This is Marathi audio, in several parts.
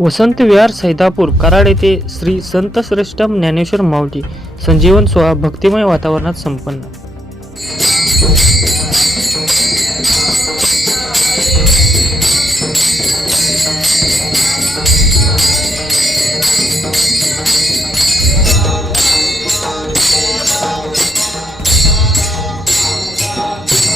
वसंत विहार सैदापूर कराड येथे श्री संत श्रेष्ठ ज्ञानेश्वर माऊली संजीवन सोहळा भक्तिमय वातावरणात संपन्न.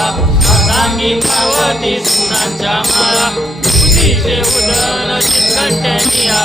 रांगी पावती सुनांच्या माळा. तुझीचे उदर चितकंठनिया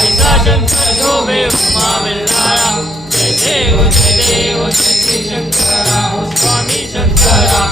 ऐसा शंकर शोभे उमा वेल्लाळा जय देव जय देव श्री शंकरा. हो स्वामी शंकरा.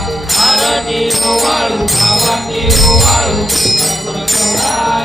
आरती हो वाळू भावाती हो वाळू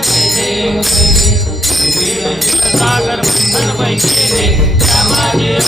जय देव जय देव. सागर मंथन वैकेले त्या माझे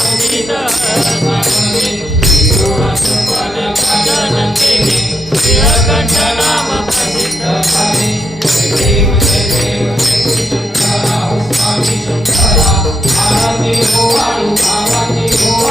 आरती हो वाळू भावाती हो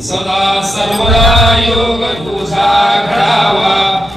सदा सर्वदा योग तुझा घडावा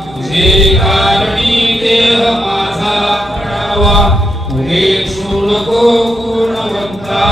तुझे कारणी देह माझा घडावा तुझे नको पूर्णवंता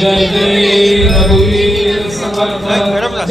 जय जय रघुवीर समर्थ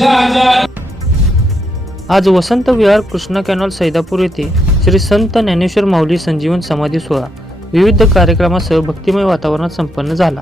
आज वसंत विहार कृष्णा कॅनॉल सैदापूर येथे श्री संत ज्ञानेश्वर माऊली संजीवन समाधी सोहळा. विविध कार्यक्रमासह भक्तिमय वातावरणात संपन्न झाला.